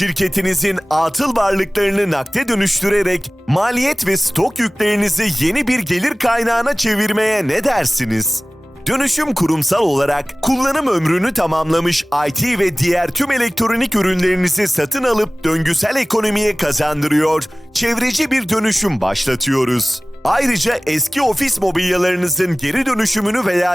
Şirketinizin atıl varlıklarını nakde dönüştürerek maliyet ve stok yüklerinizi yeni bir gelir kaynağına çevirmeye ne dersiniz? Dönüşüm kurumsal olarak kullanım ömrünü tamamlamış IT ve diğer tüm elektronik ürünlerinizi satın alıp döngüsel ekonomiye kazandırıyor, çevreci bir dönüşüm başlatıyoruz. Ayrıca eski ofis mobilyalarınızın geri dönüşümünü veya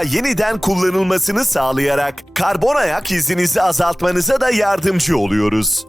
yeniden kullanılmasını sağlayarak karbon ayak izinizi azaltmanıza da yardımcı oluyoruz.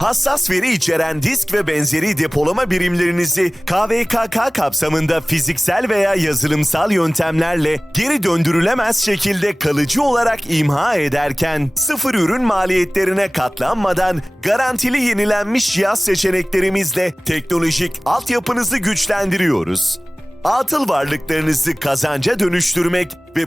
Hassas veri içeren disk ve benzeri depolama birimlerinizi KVKK kapsamında fiziksel veya yazılımsal yöntemlerle geri döndürülemez şekilde kalıcı olarak imha ederken sıfır ürün maliyetlerine katlanmadan garantili yenilenmiş cihaz seçeneklerimizle teknolojik altyapınızı güçlendiriyoruz. Atıl varlıklarınızı kazanca dönüştürmek ve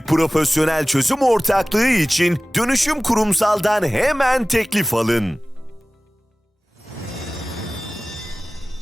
profesyonel çözüm ortaklığı için Dönüşüm Kurumsal'dan hemen teklif alın.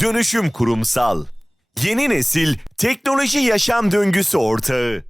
Dönüşüm Kurumsal. Yeni nesil teknoloji yaşam döngüsü ortağı.